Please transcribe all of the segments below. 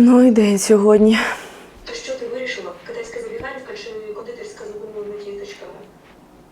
Ну і день сьогодні. То що ти вирішила? Китайська забіганівка чи кондитерська з гумовими квіточками?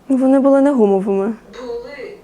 Вони були не гумовими. Були.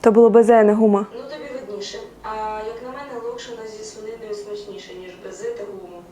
То було безе, не гума. Ну тобі видніше. А як на мене, локшина зі свининою смачніше, ніж безе та гуму.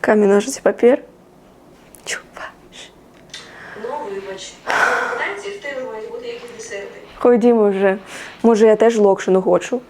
Камінь, ножиці, папір. Чуваш. Ну, вибач. На танці в тебе мають бути якісь десерти. Ходімо вже. Може, я теж локшину хочу.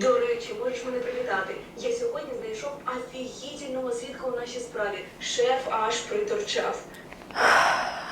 До речі, можеш мене привітати. Я сьогодні знайшов офігітельного свідка у нашій справі. Шеф аж приторчав.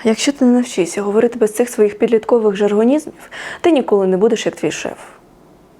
Якщо ти не навчишся говорити без цих своїх підліткових жаргонізмів, ти ніколи не будеш як твій шеф.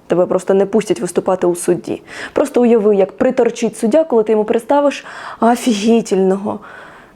Тебе просто не пустять виступати у судді. Просто уяви, як приторчить суддя, коли ти йому представиш офігітельного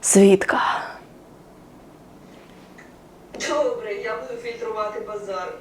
свідка. Добре, я буду фільтрувати базар.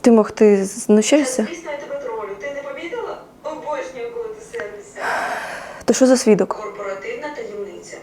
Ти мог ти знущаєшся? звісно, я тебе тролю. Ти не помітила? Обожнюю, коли ти сердишся. То що за свідок? Корпоративна таємниця.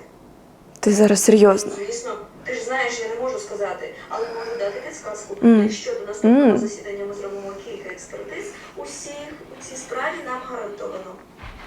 Ти зараз серйозно. звісно, ти ж знаєш, я не можу сказати, але можу дати підсказку. Мм. Якщо до наступного Мм. засідання ми зробимо кілька експертиз, усіх у цій справі нам гарантовано.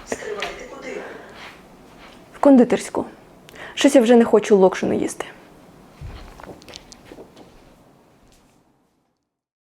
Стривайте куди? В кондитерську. Щось я вже не хочу локшину їсти.